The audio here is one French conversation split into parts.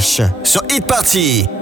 Sur Hit Party.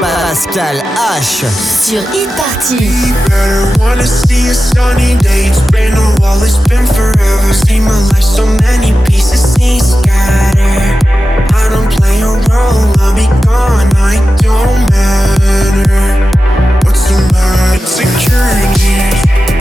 Pascal H. Sur Hit Party. You better wanna see a sunny day. It's been a while, it's been forever. See my life, so many pieces need scatter. I don't play a role, I'll be gone, I don't matter. What's the matter? Insecurity.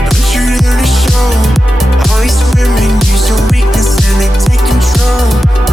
Don't you dare to show. All these women use your weakness and they take control.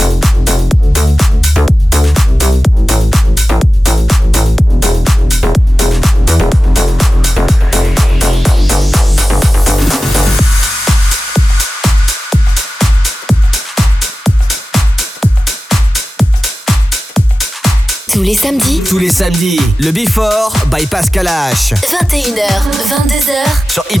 samedi, le Before by Pascal H. 21h, 22h sur Hit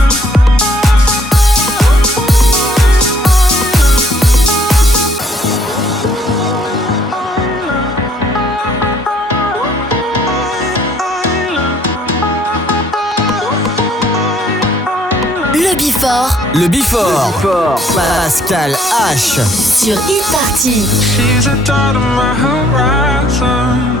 H. Sur e-party. She's a dot of my horizon.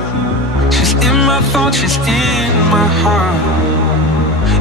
She's in my thoughts, she's in my heart.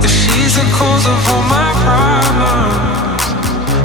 If she's the cause of all my problems,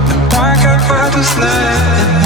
then why can't I just let it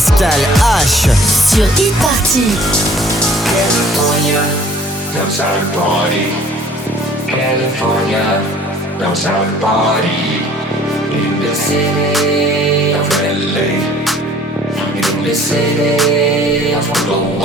Pascal H. Sur Hit Party. California, loves our body. California, loves our body. In the city of LA. In the city of the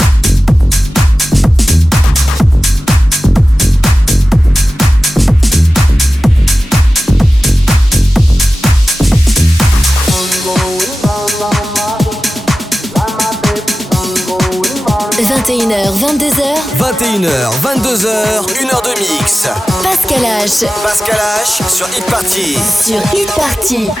России.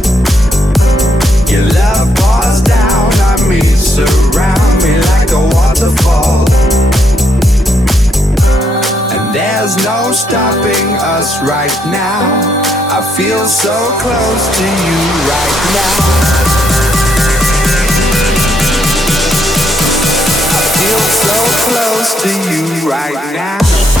close to you right now.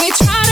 We try to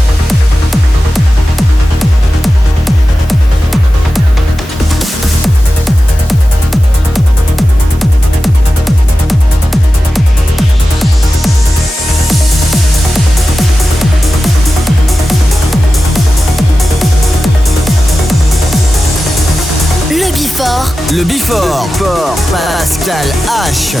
Sur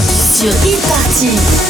Hit